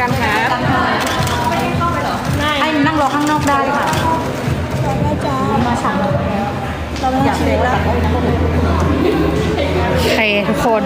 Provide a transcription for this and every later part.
กันครับให้นั่งรอข้างนอกได้ค่ะมาสั่งอยากเลยว่าใครทุกคน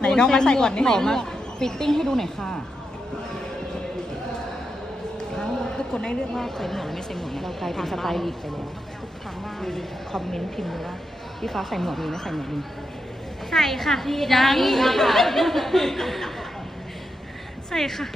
ไหนน้องมาใส่หมวกนี่หอมมาฟิดติ้งให้ดูหน่อยค่ะทุกคนได้เลือกว่าใส่หมวกไม่ใส่หมวกเรากลายเป็นสไตล์ลีกไปแล้วทุกครั้งว่าคอมเมนต์พิมพ์ว่าพี่ฟ้าใส่หมวกดีไม่ใส่หมวกดี ใส่ค่ะยังใส่ค่ะ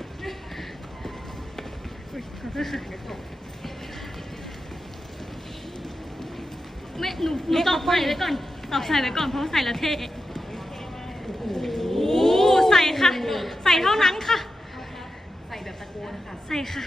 อุ๊ยขอโทษค่ะไม่หนูหนูตอบใส่ไว้ก่อน ตอบใส่ไว้ก่อนเพราะว่าใส่แล้วเท่โอ้ใส่ค่ะ ใส่เท่านั้นค่ะ ใส่แบบตะโกนค่ะ ใส่ค่ะ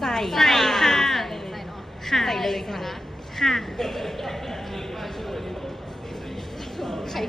ใส่ใส่ค่ะค่ะ ใส่เลยค่ะ ค่ะใส่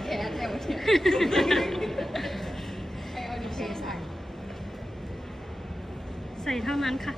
เท่านั้นค่ะ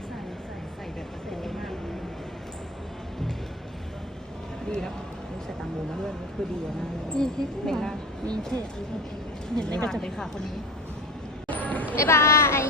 ใส่แบบตะโกนมากดีนะนี่ใส่ตังมูมาด้วยนี่คือดีมากเลยเพลงหน้ามีเท่เห็นในกระจกเลยค่ะคนนี้บ๊ายบาย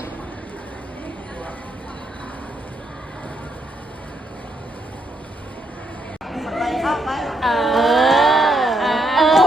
เออเออ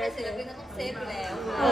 เป็นศิลปินก็ต้องเซฟอยู่แล้ว เอ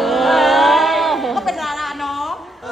อ ก็เป็นดาราเนาะ เอ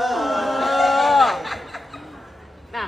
อน่ะ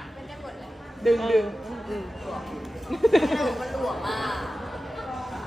ดึงดึง มันหลวมอะ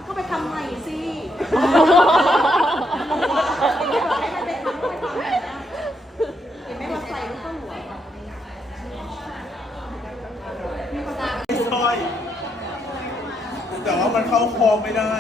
ก็ไปทำใหม่สิเห็นไหมว่าใส่ก็หลวมสร้อย แต่ว่ามันเข้าคอไม่ได้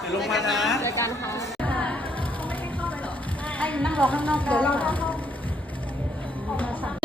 เดี๋ยวลงมานะไอ้นั่งรอข้างนอกเดี๋ยวเรา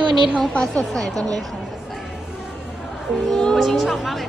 วันนี้ท้องฟ้าสดใสจังเลยค่ะ ชิงช่องมากเลย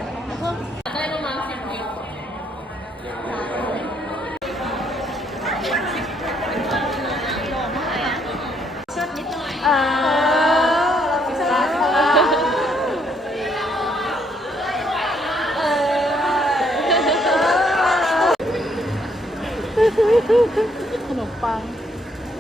ขนมปัง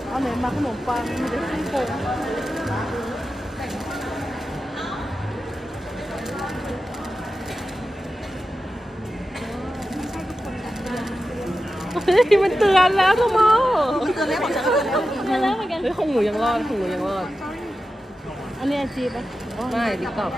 เอาไหนมาขนมปังมันจะซี่โครงเฮ้ย มันเตือนแล้วทำไมมันเตือนแล้วของฉันก็เตือนแล้วมาแล้วเหมือนกันเฮ้ยของหนูยังรอดของหนูยังรอด อันนี้อาชีพปะไม่ดิกตอบ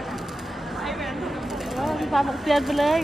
พี่ฟ้าบอกเตือนไปเลย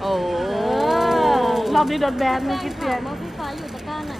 โอ้รอบนี้โดนแบนเมื่อกี้เตือนว่าพี่ฟ้าอยู่ตะกร้าไหน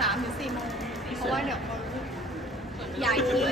สามถึงสี่โมงเพราะว่าเดี๋ยวเขาย้ายที่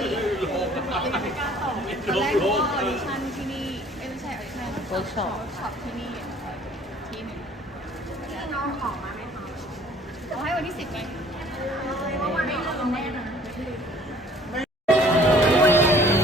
ไม่กล้าต่อตอนแรกก็ออดิชั่นที่นี่เอ้ยไม่ใช่ออดิชั่น เวิร์กช็อปช็อปที่นี่ที่หนึ่งน้องของมาไหมคะเขาให้วันที่สิบไง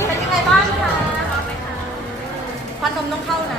เป็นยังไงบ้างคะพันนมต้องเข้านะ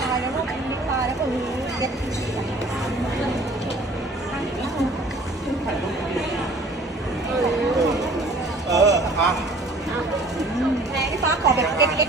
ตายแล้วลูกอันนี้ตายแล้วโอ้โหเด็ก เออ อะ แม่ที่ฟ้าขอแบบเก๊ก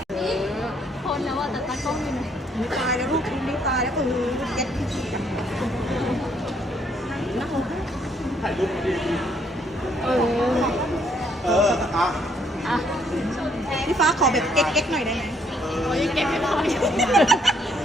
คนแล้วอะแต่ตากล้องอยู่ไหน ๆตายแล้วลูกอันนี้ตายแล้วโอ้โหเก๊ก เอออะแม่ที่ฟ้าขอแบบเก๊กๆหน่อยได้ไหมเก๊กให้พ่อ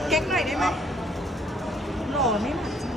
เก๊กหน่อยได้ไหมหล่อไม่หนักจริง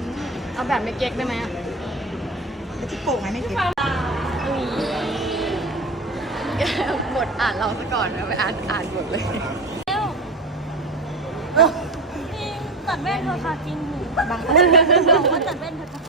เอาแบบไม่เก๊กได้ไหมอะแต่ที่โป่งไงไม่เก๊กบทอ่านเราซะก่อนนะไปอ่านอ่านบทเลยตัดแว่นเธอะค่ะจริงหูบางบอกว่าตัดแว่นเธอะค่ะ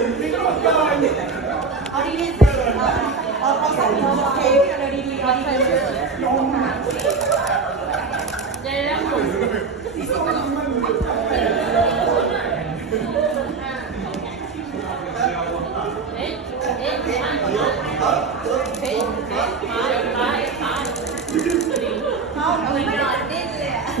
ได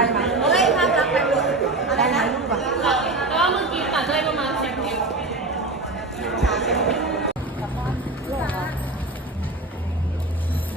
้ไหมเฮ้ยภาพลักษณ์อะไรนะแล้วว่าเมื่อกี้ตัได้ประมาณสิบเอ็ด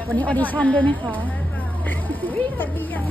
วันนี้ออดิชั่นด้วยไหมคะแต่ดียัง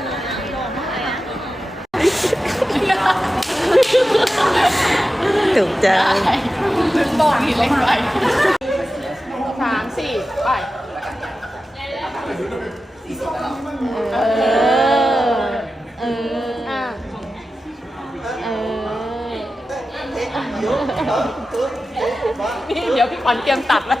นี่เดี๋ยวพี่ขวัญเตรียมตัดแล้ว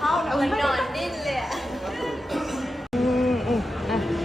เข้าหนูนอนดิ้นเลยอะ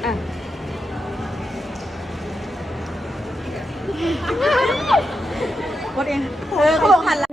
อะโหมดเองเออเขาบอกหันละ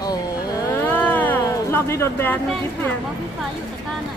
โอ้รอบนี้โดนแบนมีที่เพียงว่าพี่ฟ้าอยู่ตะกร้าไหน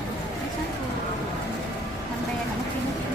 มันแบนอะเมื่อกี้เมื่อกี้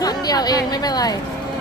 ครั้งเดียวเองไม่เป็นไรเออเออ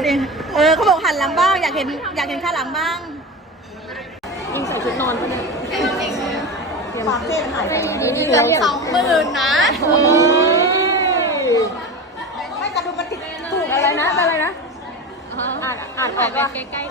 ดเองเออเขาบอกหันหลังบ้าง อยากเห็นอยากเห็นข้างหลังบ้างยิ่งใส่ชุดนอนปะเนี่ยฝากเส้นหายไปนี่เกือบสองหมื่นนะไม่กระดุมมันติดถูกอะไรนะอะไรนะอ่านอ่านออกใกล้ๆ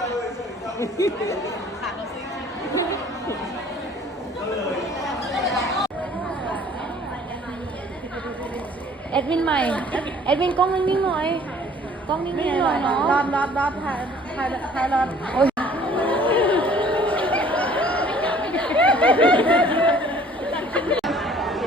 เอ็ดวินใหม่เอ็ดวินกล้องนิ่งๆหน่อย กล้องนิ่งๆหน่อยเนาะรอดรอดรอดถ่ายถ่ายถ่ายรอด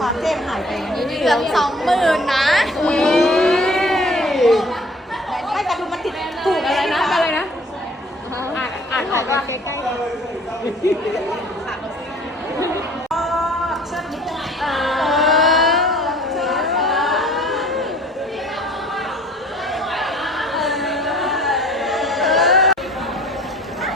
ฝากเจ็บหายไปนี่เกือบสองหมื่นนะ ไม่กระดุมมันติดถูก อะไรนะ อะไรนะ อ่านอ่านออกว่าใกล้ๆ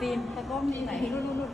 ซีนตะกล้องที่ไหนนู่นนู่นนู่น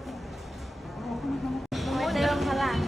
เติมพลัง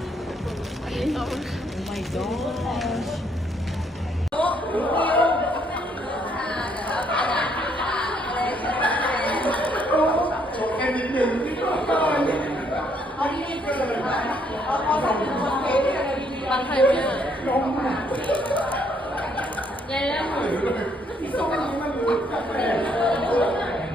ฟังไทยไหมอะ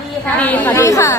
ดี ค่ะดีค่ะ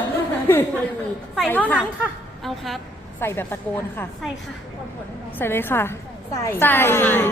ใส่เท่านั้นค่ะ เอาครับ ใส่แบบตะโกนค่ะ ใส่ค่ะ ใส่เลยค่ะ ใส่ใส่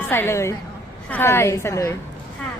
ใส่เลยค่ะใช่ใส่เลยค่ะ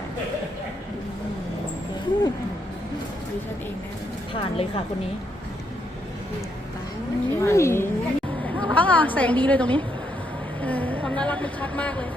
ผ่านเลยค่ะคนนี้ต้องเอาแสงดีเลยตรงนี้ความน่ารักมันชัดมากเลย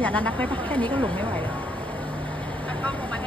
อย่านันนักไปปะแค่นี้ก็หลงไม่ไหวแล้ว ว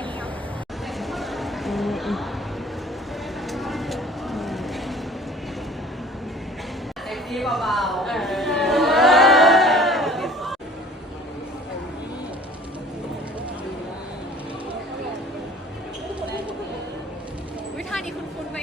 ิธานี้คุณคุณไหม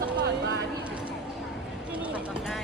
สปอร์ตบาร์ที่นี่จำได้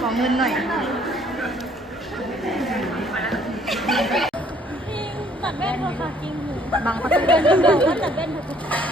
ขอเงินหน่อยตัดแว่นเถอะค่ะจริงหูบางเขาจะเดินเดินว่าตัดแว่นเถอะ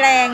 แรง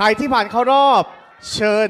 ใครที่ผ่านเข้ารอบเชิญ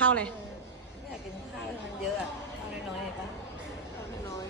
ข้าวเลยไม่อยากกินข้าวมันเยอะอะเอาน้อยๆปะน้อย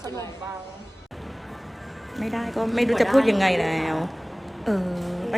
ขนมปังไม่ได้ก็ไม่รู้จะพูดยังไงแล้ว เออไป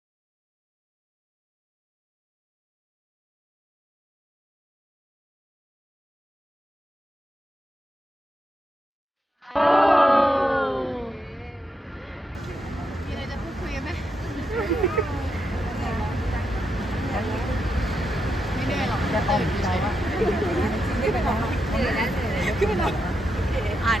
อ่าน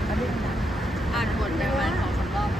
อ่านบทไปประมาณสองสามรอบ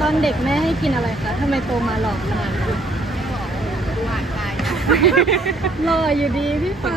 ตอนเด็กแม่ให้กินอะไรคะทำไมโตมาหล่อขนาดนี้ไม่บอกอ่านตายนะหล่ออยู่ดีพี่ฟ้า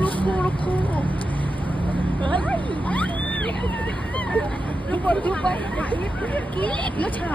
ลูกคู่ลูกคู่ลูกบอล ลูกบอลกรี๊ดแล้วฉา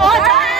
โอ้จ้า